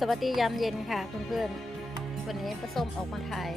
สวัสดียามเย็นค่ะเพื่อนๆ วันนี้ประส้มออกมาถ่าย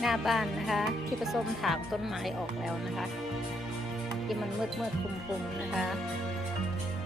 หน้าบ้านนะคะ ที่ประส้มถางต้นไม้ออกแล้วนะคะ ที่มันมืดมืดๆคุมคุมๆนะคะ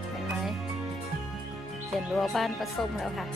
เห็นไหมเห็นรั้วบ้านประส้มแล้วค่ะ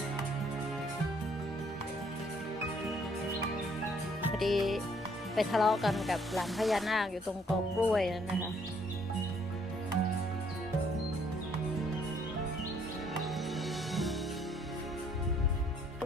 พอดีไปทะเลาะกันกับหลังพญานาคอยู่ตรงกอกล้วยนั่นนะคะ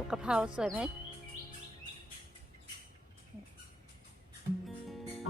กะเพราสวยไหม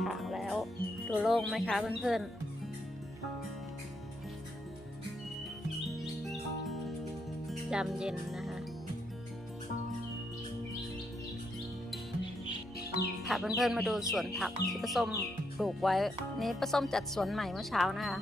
ถางแล้ว ดูโล่งไหมคะเพื่อนๆยามเย็นนะคะ พาเพื่อนๆมาดูสวนผักที่ป้าส้มปลูกไว้ นี่ป้าส้มจัดสวนใหม่เมื่อเช้านะคะ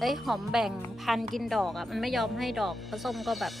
เอ้ยหอมแบ่งพันกินดอกอะ่ะมันไม่ยอมให้ดอกผสมก็แบบ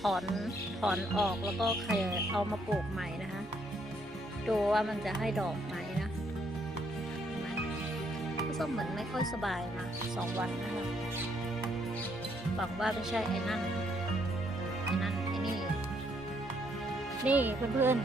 ถอนถอนออกแล้วก็ใครเอามาปลูกใหม่นะคะดูว่ามันจะให้ดอกไหมนะเห็นไหมผสมเหมือนไม่ค่อยสบายนะสองวันนะคะหวังว่าไม่ใช่ไอ้นั่นไอ้นั่นไอ้นี่ นี่เพื่อนๆ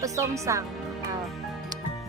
ผสมสั่ง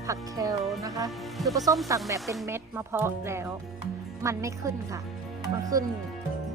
ผักเคลนะคะ คือปลาส้มสั่งแบบเป็นเม็ดมาเพาะแล้ว มันไม่ขึ้นค่ะ มันขึ้น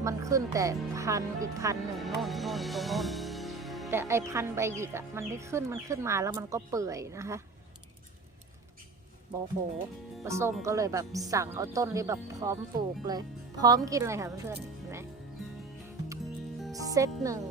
มันขึ้นแต่พันอีกพันหนึ่งโน่นโน่นตรงโน่นแต่ไอพันใบหยิกอะ่ะมันไม่ขึ้นมันขึ้นมาแล้วมันก็เปื่อยนะคะบอกโหปลาส้มก็เลยแบบสั่งเอาต้นนี้แบบพร้อมปลูกเลย พร้อมกินเลยค่ะเพื่อนๆเห็นไหมเซตหนึ่ง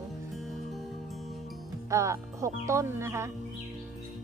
เอ่อหกต้นนะคะ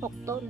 หกต้น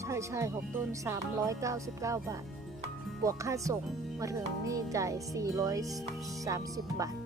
ใช่ใช่หกต้นสามร้อยเก้าสิบเก้าบาท บวกค่าส่งมาถึงนี่จ่ายสี่ร้อยสามสิบบาท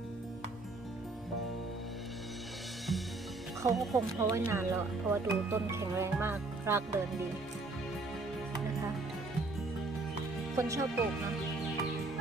เขาก็คงเพราะไว้นานแล้ว เพราะว่าดูต้นแข็งแรงมาก รากเดินดีนะคะ คนชอบปลูกนะ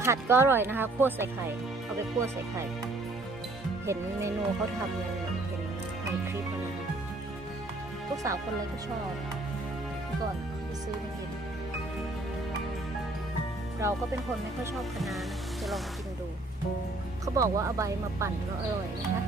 ผัดก็อร่อยนะคะคั่วใส่ไข่ เอาไปคั่วใส่ไข่ เห็นเมนูเขาทำกันเห็นในคลิปนะ ลูกสาวคนเล็กก็ชอบก่อนไปซื้อมากิน เราก็เป็นคนไม่ค่อยชอบคะน้านะจะลองกินดู เขาบอกว่าเอาใบมาปั่นแล้วอร่อยนะคะ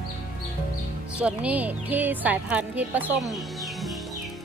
ส่วนนี้ที่สายพันธุ์ที่ป้าส้ม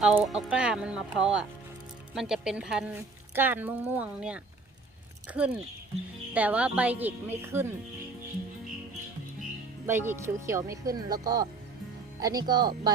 เอาเอากล้ามันมาเพาะอะ มันจะเป็นพันธุ์ก้านม่วงๆเนี่ยขึ้น แต่ว่าใบหยิกไม่ขึ้น ใบหยิกเขียวๆไม่ขึ้น แล้วก็อันนี้ก็ใบ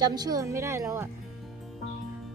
จำชื่อมันไม่ได้แล้วอะ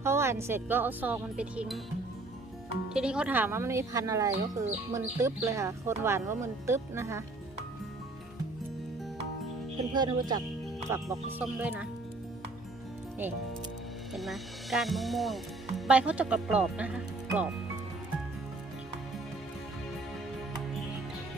พอหวานเสร็จก็เอาซองมันไปทิ้ง ทีนี้เขาถามว่ามันมีพันธุ์อะไรก็คือมึนตึ๊บเลยค่ะ คนหวานว่ามึนตึ๊บนะคะ เพื่อนๆรู้จักฝากบอกส้มด้วยนะนี่เห็นไหมก้านม่วงๆใบเขาจะกรอบๆนะคะกรอบ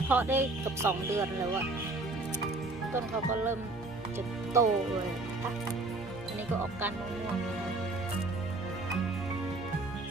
เพาะได้เกับสองเดือนแล้วอะต้นเขาก็เริ่มจะโตเลยนะคะ อันนี้ก็ออกกานม่วงๆนะคะ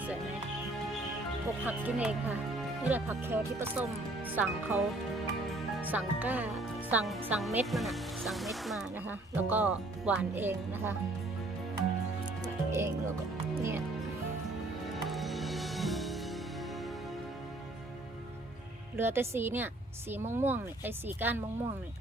สวยไหมปลูกผักกินเองค่ะนี่แหละผักแคลที่ป้าส้มสั่งเขาสั่งก้าสั่งสั่งเม็ดมันอะสั่งเม็ดมานะคะ แล้วก็หวานเองนะคะหวานเองแล้วก็เนี่ยเหลือแต่สีเนี่ย สีม่วงๆเนี่ยไอสีก้านม่วงม่วงๆเนี่ย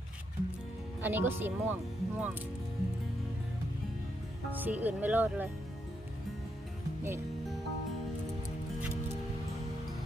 อันนี้ก็สีม่วงม่วง สีอื่นไม่รอดเลย นี่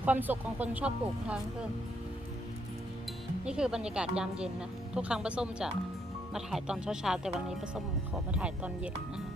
ความสุขของคนชอบปลูกทางเพิ่มนี่คือบรรยากาศยามเย็นนะ ทุกครั้งป้าส้มจะมาถ่ายตอนเช้าๆ แต่วันนี้ป้าส้มขอมาถ่ายตอนเย็นนะคะ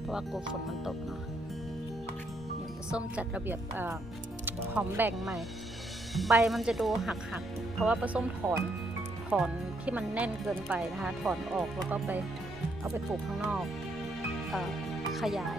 เพราะว่ากลัวฝนมันตกเนาะนี่ป้าส้มจัดระเบียบอหอมแบ่งใหม่ ใบมันจะดูหักๆ เพราะว่าป้าส้มถอนถอนที่มันแน่นเกินไปนะคะ ถอนออกแล้วก็ไปเอาไปปลูกข้างนอก ขยาย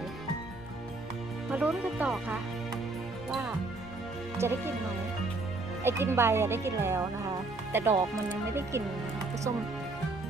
มาลุ้นกันต่อค่ะ ว่าจะได้กินไหมไอ้กินใบอะได้กินแล้วนะคะ แต่ดอกมันยังไม่ได้กินนะคะส้ม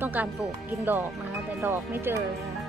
ต้องการปลูกกินดอกนะคะ แต่ดอกไม่เจอนะคะ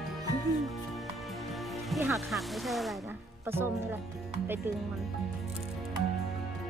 ที่หักหักไม่ใช่อะไรนะปลาส้มนี่แหละไปดึงมัน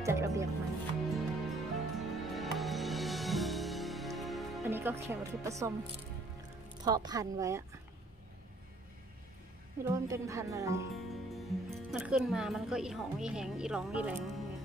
จัดระเบียบมัน อันนี้ก็แคลที่ปลาส้มเพาะพันธุ์ไว้อะ ไม่รู้ว่ามันเป็นพันธุ์อะไร มันขึ้นมามันก็อีหองอีแหงอีหลองอีแหลงเนี่ย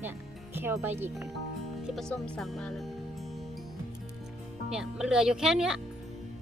เนี่ยเคลใบหยิกเนี่ยที่ป้าส้มสั่งมาแล้วเนี่ยมันเหลืออยู่แค่เนี้ย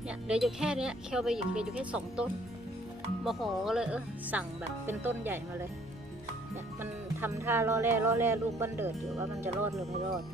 เนี่ยเหลืออยู่แค่เนี้ยเคลใบหยิกเหลืออยู่แค่สองต้นโมโหก็เลยเออสั่งแบบเป็นต้นใหญ่มาเลยเนี่ยมันทำท่าล่อแร่ล่อแร่ลูกบันเดิดอยู่ว่ามันจะรอดหรือไม่รอด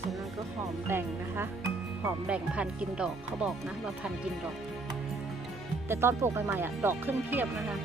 ส่วนนั้นก็หอมแบ่งนะคะ หอมแบ่งพันกินดอกเขาบอกนะว่าพันกินดอก แต่ตอนปลูกใหม่ๆอะดอกขึ้นเพียบนะคะ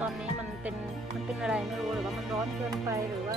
ตอนนี้มันเป็นมันเป็นอะไรไม่รู้หรือว่ามันร้อนเกินไปหรือว่า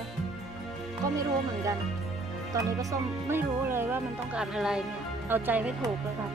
ก็ไม่รู้เหมือนกัน ตอนนี้ก็ส้มไม่รู้เลยว่ามันต้องการอะไรเนี่ยเอาใจไม่ถูกเลยค่ะ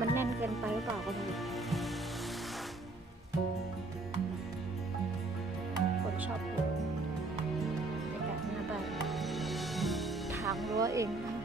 มันแน่นเกินไปหรือเปล่าก็ไม่รู้างรั้วเองนะคะ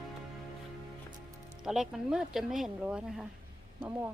ตอนแรกมันมืดจนไม่เห็นรั้วนะคะมะม่วง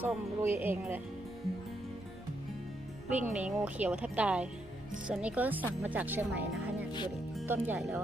ส้มลุยเองเลย วิ่งหนีงูเขียวแทบตาย ส่วนนี้ก็สั่งมาจากเชียงใหม่นะคะเนี่ยดูดิต้นใหญ่แล้ว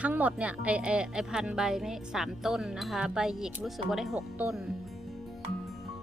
ทั้งหมดเนี่ยไอไอไอพันใบนี่สามต้นนะคะ ใบหยิกรู้สึกว่าได้หกต้น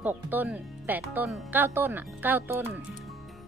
หกต้นแปดต้นเก้าต้นอะเก้าต้น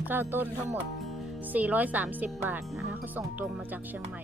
เก้าต้นทั้งหมดสี่ร้อยสามสิบบาทนะคะเขาส่งตรงมาจากเชียงใหม่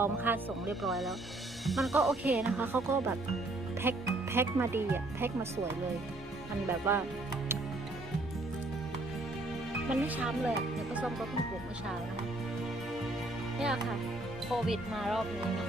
ร้อมค่าส่งเรียบร้อยแล้ว มันก็โอเคนะคะเขาก็แบบแพ็คแพ็คมาดีอะแพ็คมาสวยเลย มันแบบว่า มันไม่ช้ำเลยเดี๋ยวก็ส้มก็เพิ่งปลูกเมื่อเช้านะคะเนี่ยค่ะ โควิดมารอบนี้นะ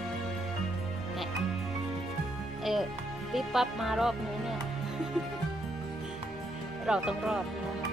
เนี่ยเออวิบปั๊บมารอบนี้เนี่ย เราต้องรอดนะคะ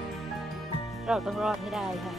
เราต้องรอดให้ได้ค่ะ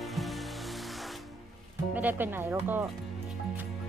ไม่ได้ไปไหนเราก็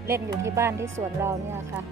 เล่นอยู่ที่บ้านที่สวนเราเนี่ยค่ะ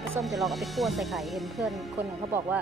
ก็ส้มจะลองเอาไปคั่วใส่ไข่เห็นเพื่อนคนหนึ่งเขาบอกว่า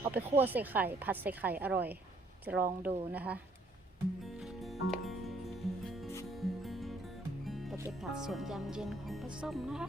เอาไปคั่วใส่ไข่ผัดใส่ไข่อร่อย จะลองดูนะคะบรรยากาศสวนยามเย็นของป้าส้มนะคะ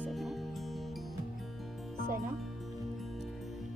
เสร็จไหมเสร็จเนาะ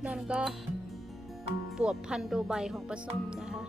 นั่นก็บวบพันดูใบของป้าส้มนะคะ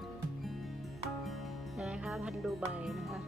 นไหมคะ พันดูใบนะคะ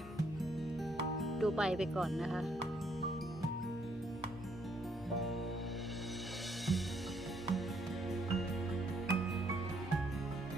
ดูใบไปก่อนนะคะ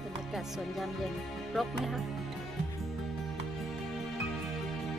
บรรยากาศสวนยามเย็นรกไหมคะ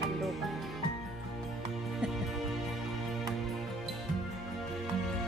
ทันดูบ้าง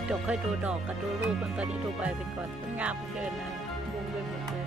ดอกค่อยดูดอกกับดูรูปมันตอนนี้ดูใบไปก่อนมันงามเกินนะบุ้งไปหมดเลย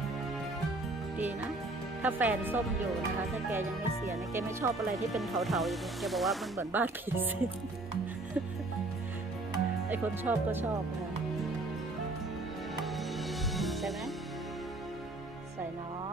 ดีนะ ถ้าแฟนส้มอยู่นะคะถ้าแกยังไม่เสียนะแกไม่ชอบอะไรที่เป็นเถาๆอย่างนี้แกบอกว่ามันเหมือนบ้านผีสิงไอคนชอบก็ชอบนะใช่ไหมใส่เนาะ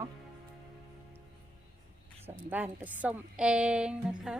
ส่วนบ้านไปส้มเองนะคะ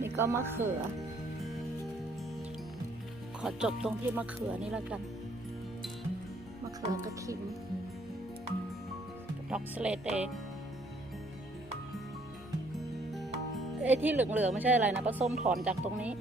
นี่ก็มะเขือ ขอจบตรงที่มะเขือนี่แล้วกัน มะเขือกระถินดอกสเลเตไอ้ที่เหลืองๆไม่ใช่อะไรนะปลาส้มถอนจากตรงนี้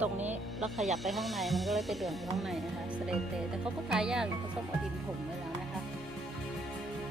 ตรงนี้แล้วขยับไปข้างในมันก็เลยไปเหลืองอยู่ข้างในนะคะสเลเตแต่เขาก็ทายยากอยู่เขาส้มเอาดินถมไว้แล้วนะคะ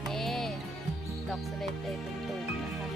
นี่ดอกสเลเตตุ่มๆนะคะ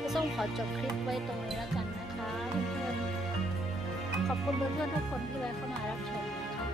ก็ส้มขอจบคลิปไว้ตรงนี้แล้วกันนะคะ ขอบคุณเพื่อนๆทุกคนที่แวะเข้ามารับชมนะคะ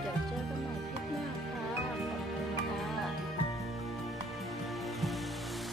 เดี๋ยวเจอกันใหม่คลิปหน้าค่ะขอบคุณค่ะ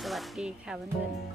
สวัสดีค่ะเพื่อนๆ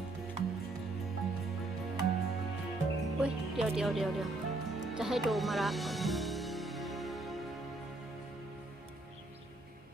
อุ้ยเดี๋ยวเดี๋ยวเดี๋ยวเดี๋ยวจะให้ดูมะระก่อน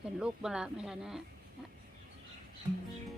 เห็นลูกมะระไหมคะเนี่ย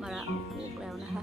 มะระออกลูกแล้วนะคะ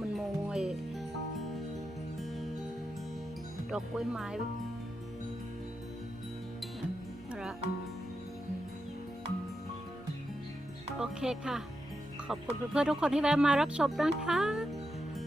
มันมงไอ้ดอกกล้วยไม้ระโอเคค่ะ ขอบคุณเพื่อนๆทุกคนที่แวะมารับชมนะคะ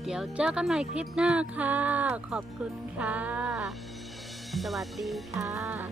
เดี๋ยวเจอกันใหม่คลิปหน้าค่ะ ขอบคุณค่ะ สวัสดีค่ะ